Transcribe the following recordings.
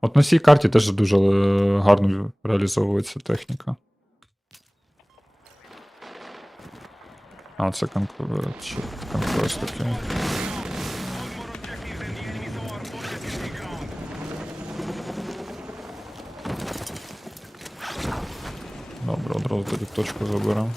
От на цій карті теж дуже е, гарно реалізовується техніка. А, це конкурент. Такий. Добре, одразу тоді точку заберемо.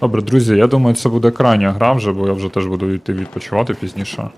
Добре, друзі, я думаю, це буде крайня гра вже, бо я вже теж буду йти відпочивати пізніше.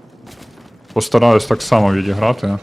Постараюсь так само відіграти.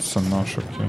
Це наш окей.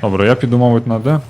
Добре, я піду, мабуть, на Д.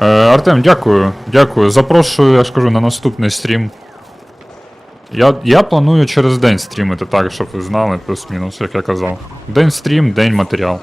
Е, Артем, дякую. Дякую. Запрошую, я ж кажу, на наступний стрім. Я, я планую через день стрімити, так, щоб ви знали, плюс-мінус, як я казав. День стрім, день матеріал.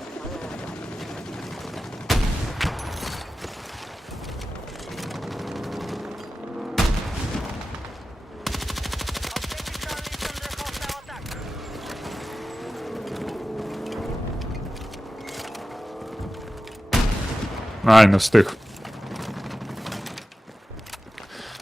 Ай, не встиг.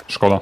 Шкода.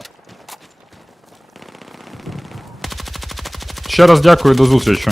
Ще раз дякую, до зустрічі.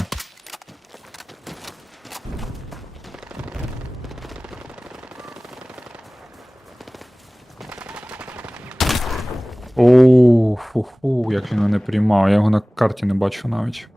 Оу, фу-фу, як він мене приймав, я його на карті не бачу навіть.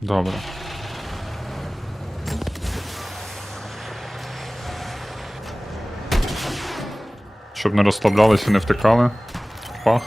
Добре. Щоб не розслаблялися і не втикали. Пах.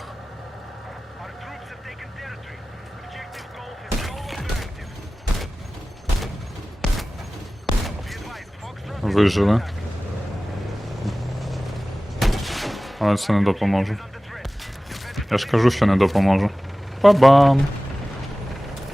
Вижили. Але це не допоможе. Я ж кажу, що не допоможу. Па-бам!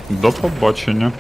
До побачення.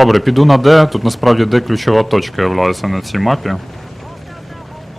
Добре, піду на Д. Тут насправді Д ключова точка являється на цій мапі.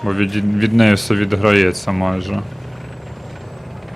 Бо від, від неї все відграється майже.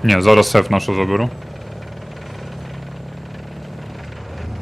Ні, зараз сеф нашу заберу.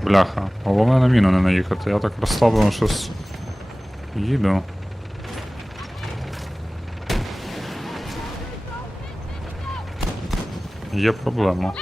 Бляха. Головне на міну не наїхати. Я так розслаблено щось їду. Є проблема.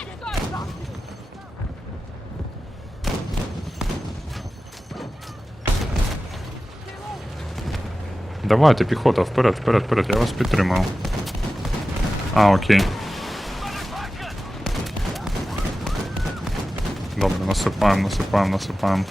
Давайте, піхота, вперед, вперед, вперед, я вас підтримую. А, окей. Добре, насипаємо, насипаємо, насипаємо.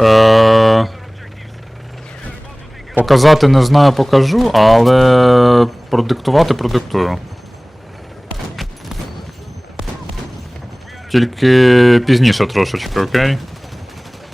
Е... Показати не знаю, покажу, але продиктувати продиктую. Тільки пізніше трошечки, окей?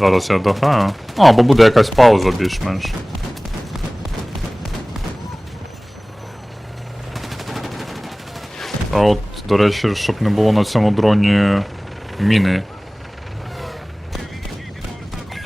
Зараз я дограю. А, або буде якась пауза більш-менш. А от, до речі, щоб не було на цьому дроні міни.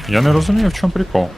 Я не розумію, в чому прикол.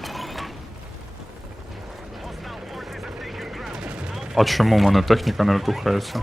А чому в мене техніка не рухається?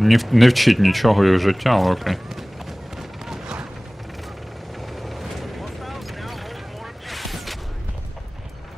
Не, не вчить нічого їх життя, але окей.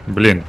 Блін.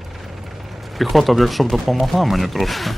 Піхота б якщо б допомогла мені трошки.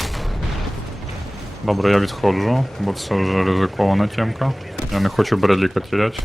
Добре, я відходжу, бо це вже ризикована темка. Я не хочу Бредліка терять.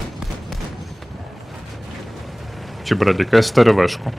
Чи Бредліка, СТРВшку.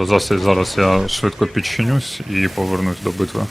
Добре, зараз, зараз я швидко підчинюсь і повернусь до битви.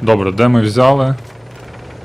Добре, де ми взяли?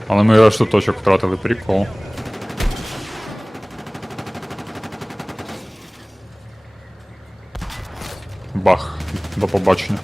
Але ми решту точок втратили прикол. Бах. До побачення.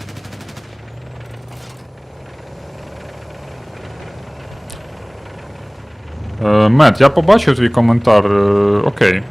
Мет, я побачив твій коментар. Е, окей.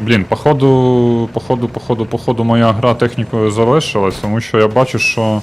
Блін, походу, походу, походу, походу, моя гра технікою залишилась, тому що я бачу, що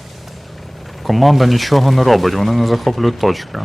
команда нічого не робить, вони не захоплюють точки.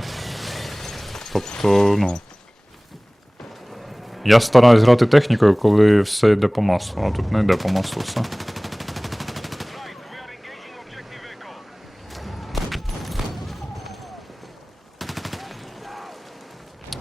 Тобто, ну. Я стараюсь грати технікою, коли все йде по маслу, а тут не йде по маслу все.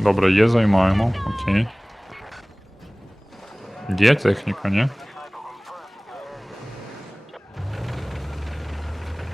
Добре, є, займаємо. Окей. Є техніка, ні?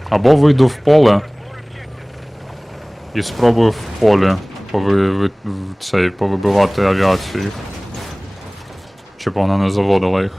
Або вийду в поле і спробую в полі пови, ви, цей, повибивати авіацію. Щоб вона не заводила їх.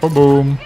Побум.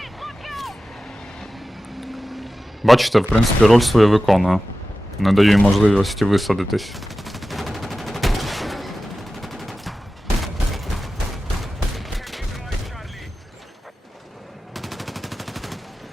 Бачите, в принципі, роль свою виконує. Не даю їм можливості висадитись.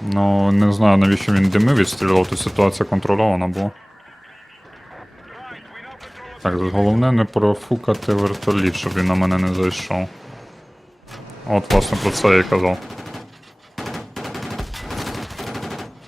Ну, не знаю, навіщо він дими відстрілював, тут ситуація контрольована була. Так, головне не профукати вертоліт, щоб він на мене не зайшов. От, власне, про це я і казав.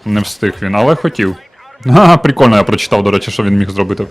Не встиг він, але хотів. Ага, прикольно, я прочитав, до речі, що він міг зробити.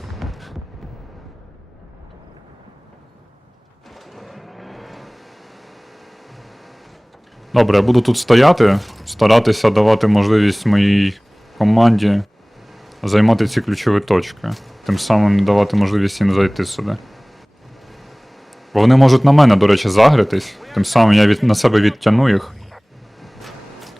Добре, я буду тут стояти, старатися давати можливість моїй команді займати ці ключові точки. Тим самим не давати можливість їм зайти сюди. Бо вони можуть на мене, до речі, загритись. Тим самим я від, на себе відтягну їх.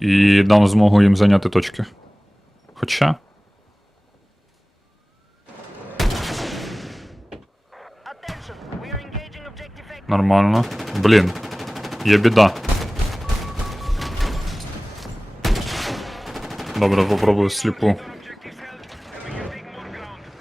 І дам змогу їм зайняти точки. Хоча. Нормально. Блін. Є біда. Добре, попробую сліпу.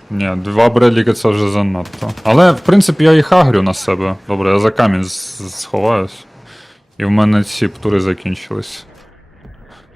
Ні, два Бредліки це вже занадто. Але, в принципі, я їх агрю на себе. Добре, я за камінь сховаюсь. І в мене ці птури закінчились.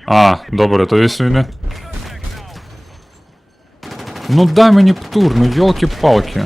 А, добре, то не. Ну дай мені птур, ну йолки-палки.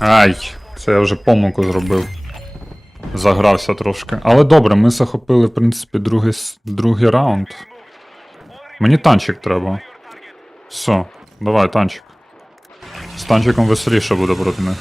Ай, це я вже помилку зробив. Загрався трошки. Але добре, ми захопили, в принципі, другий, другий раунд. Мені танчик треба. Все, давай, танчик. З танчиком веселіше буде проти них.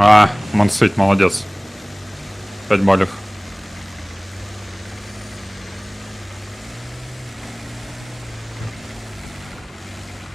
А, мансить, молодець. 5 балів.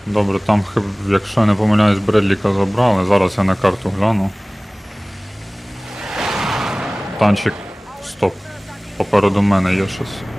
Добре, там, якщо я не помиляюсь, Бредліка забрали. Зараз я на карту гляну. Танчик. Стоп. Попереду мене є щось.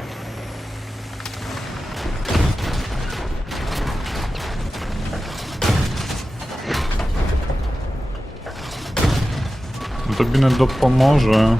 Тобі не допоможе.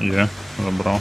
Є, забрав.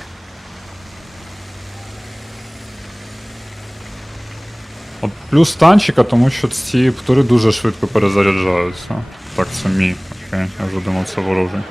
От плюс танчика, тому що ці птури дуже швидко перезаряджаються. Так, мій. Окей, я вже думав, це ворожий.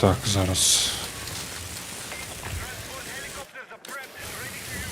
Так, зараз.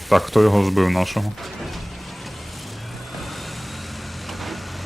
Так, хто його збив нашого?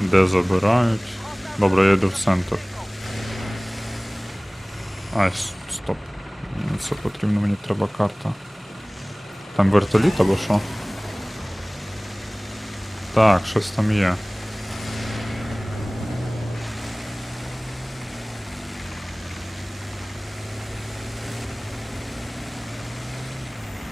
Де забирають? Добре, я йду в центр. Ай, стоп. Це потрібно, мені треба карта. Там вертоліт або що? Так, щось там є.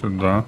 Сюда.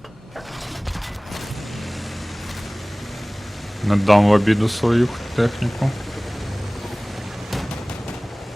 Не дам в обіду свою техніку.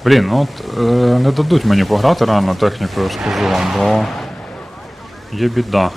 Блін, ну от е, не дадуть мені пограти реально технікою, я ж кажу вам, бо є біда.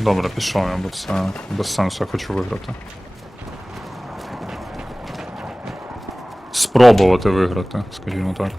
Добре, пішов я, бо це без сенсу, я хочу виграти. Спробувати виграти, скажімо так.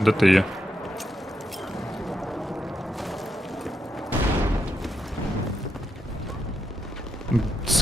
Де ти є?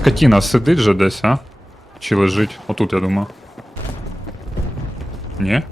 Скотіна сидить же десь, а? Чи лежить? Отут, я думаю. Ні?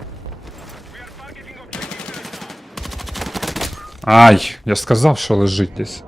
Ай, я сказав, що лежить десь.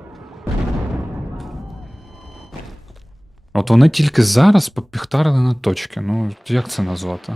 От вони тільки зараз попіхтарили на точки. Ну, як це назвати?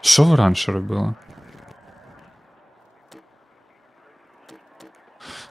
Що ви раніше робили?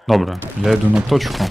Добре, я йду на точку.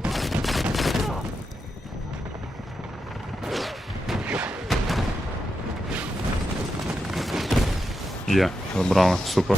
Є, забрали, супер.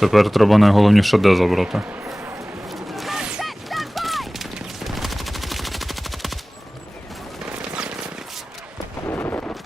Тепер треба найголовніше де забрати.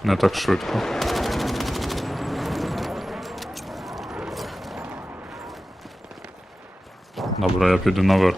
Не так швидко. Добре, я піду наверх.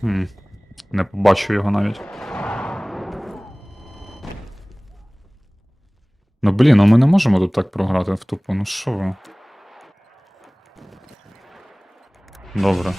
Хм. Не побачу його навіть. Ну блін, ну ми не можемо тут так програти в тупо, ну що ви? Добре.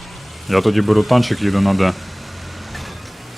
Я тоді беру танчик і їду на Д.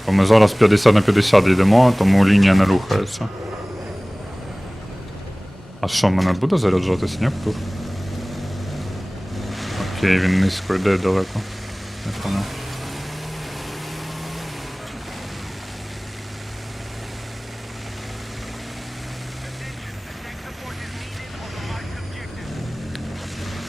Бо ми зараз 50 на 50 йдемо, тому лінія не рухається. А що, мене буде заряджатись, ні, тур? Окей, він низько йде далеко. Не понял.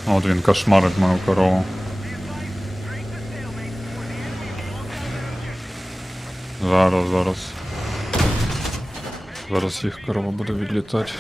От він кошмарить мою корову. Зараз, зараз. Зараз їх корова буде відлітати.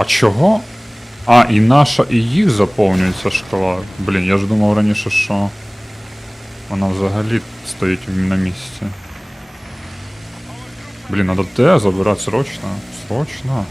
А чого? А, і наша, і їх заповнюється шкала. Блін, я ж думав раніше, що вона взагалі стоїть на місці. Блін, надо Т забирати срочно. Срочно.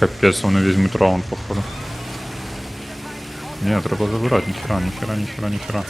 Капець, вони візьмуть раунд, походу. Ні, треба забирати, ніхера, ніхера, ніхера, ніхера.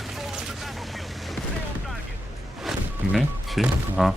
Не, фі, ага.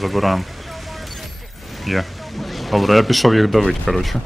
Забираємо. Є. Добре, я пішов їх давить, коротше.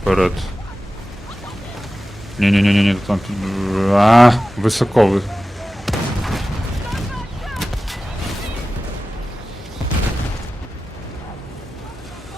Вперед. Ні-ні-ні-ні, там. А, високо ви.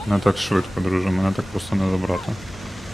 Не так швидко, друже, мене так просто не забрати.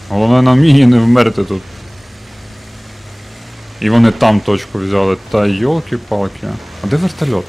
Головне на мені не вмерти тут. І вони там точку взяли. Та йолки-палки. А де вертольот?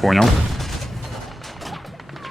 Понял.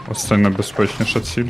Ось це небезпечніша ціль.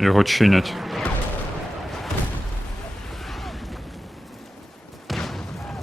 Його чинять.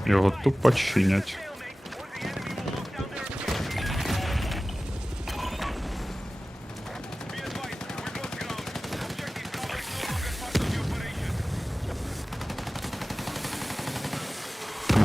Його тупо чинять.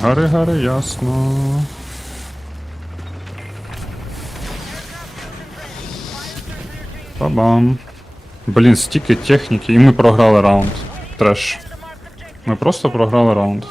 Гари, гари, ясно. Па-бам. Блін, стільки техніки, і ми програли раунд. Треш. Ми просто програли раунд.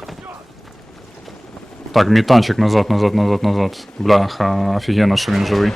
Так, мій танчик назад, назад, назад, назад. Бляха, офігенно, що він живий.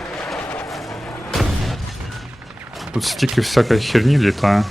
Тут стільки всякої херні літає.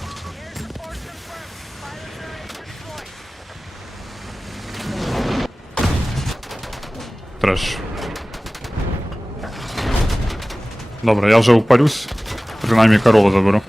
Треш. Добре, я вже упарюсь. Принаймні корову заберу.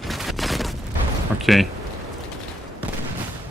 Окей.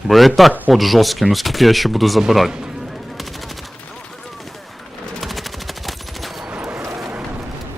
Бо я і так под жорсткий, ну скільки я ще буду забирати.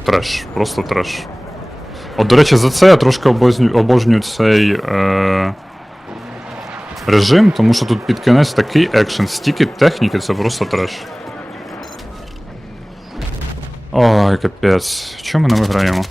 Треш, просто треш. От, до речі, за це я трошки обожнюю, обожнюю цей е, режим, тому що тут під кінець такий екшен, стільки техніки, це просто треш. Ой, капець. Чому ми не виграємо?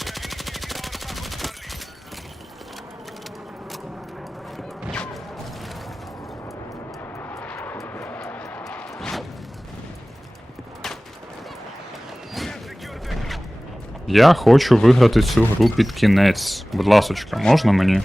Я хочу виграти цю гру під кінець. Будь ласочка, можна мені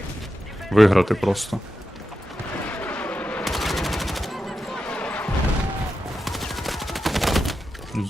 виграти просто?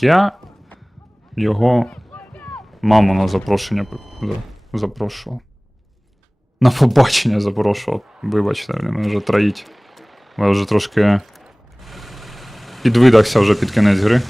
Я його маму на запрошення запрошував. На побачення запрошував. Вибачте, мене вже троїть. Я вже трошки підвидахся вже під кінець гри.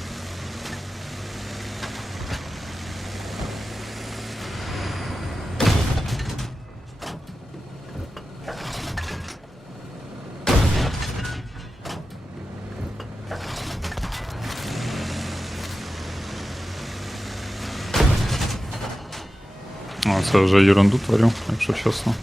А, це вже ерунду творю, якщо чесно.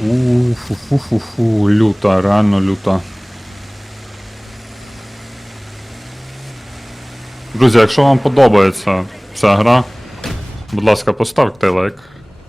Уфу-фу-фу-фу, люта, реально люта. Друзі, якщо вам подобається ця гра, будь ласка, поставте лайк.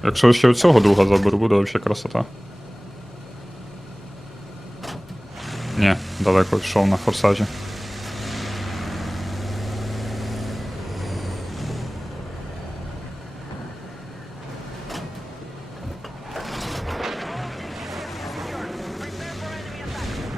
Якщо ще цього друга заберу, буде взагалі красота. Ні, далеко йшов на форсажі.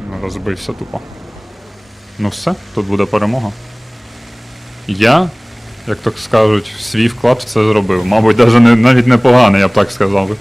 Ну, Розбився тупо. Ну все, тут буде перемога. Я, як так скажуть, свій вклад в це зробив. Мабуть, даже не, навіть непоганий, я б так сказав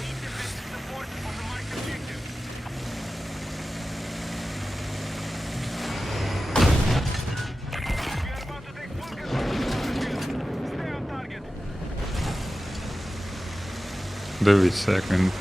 Дивіться, як він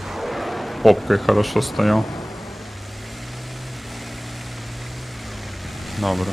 попкою хорошо стояв. Добре.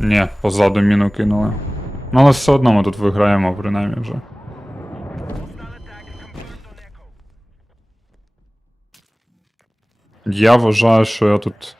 Ні, позаду міну кинули. Ну, але все одно ми тут виграємо, принаймні вже. Я вважаю, що я тут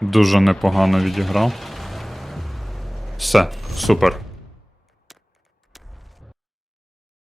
дуже непогано відіграв. Все, супер.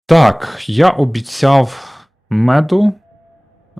Так, я обіцяв меду.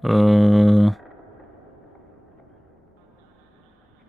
Е...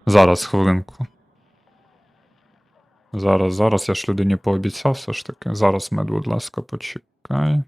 Зараз хвилинку. Зараз, зараз я ж людині пообіцяв все ж таки. Зараз мед, будь ласка, почекай.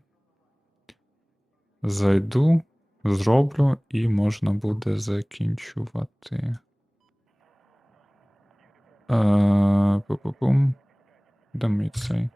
Зайду, зроблю і можна буде закінчувати. Е, пу-пу-пум. Де мій цей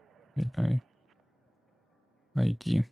ID.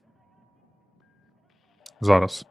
Зараз.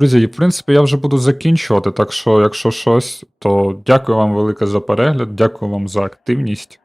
Друзі, і, в принципі, я вже буду закінчувати, так що, якщо щось, то дякую вам велике за перегляд, дякую вам за активність.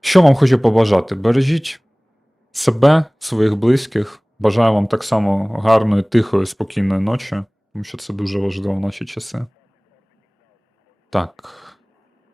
Що вам хочу побажати? Бережіть себе, своїх близьких. Бажаю вам так само гарної, тихої, спокійної ночі, тому що це дуже важливо в наші часи. Так.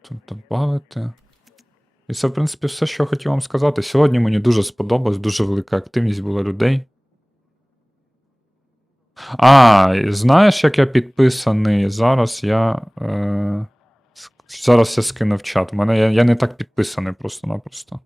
Тут добавити. І це, в принципі, все, що я хотів вам сказати. Сьогодні мені дуже сподобалось, дуже велика активність була людей. А, знаєш, як я підписаний? Зараз я. Е... Зараз я скину в чат. Мене я, я не так підписаний просто-напросто.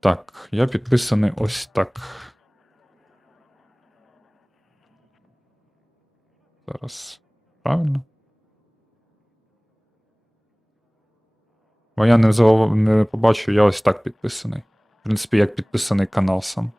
Так, я підписаний ось так. Зараз. Правильно? Бо я не, не побачив, я ось так підписаний. В принципі, як підписаний канал сам.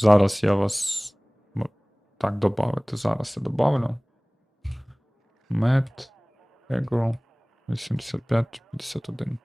Зараз я вас. Так, добавити. Зараз я добавлю. Мет. Ego 8551.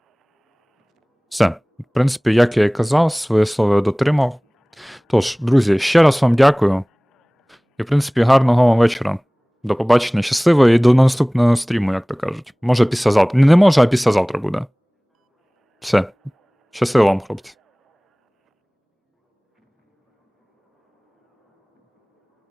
Все. В принципі, як я і казав, своє слово я дотримав. Тож, друзі, ще раз вам дякую. І, в принципі, гарного вам вечора. До побачення. Щасливо і до наступного стріму, як то кажуть. Може, післязавтра. Не може, а післязавтра буде. Все. Щасливо вам, хлопці.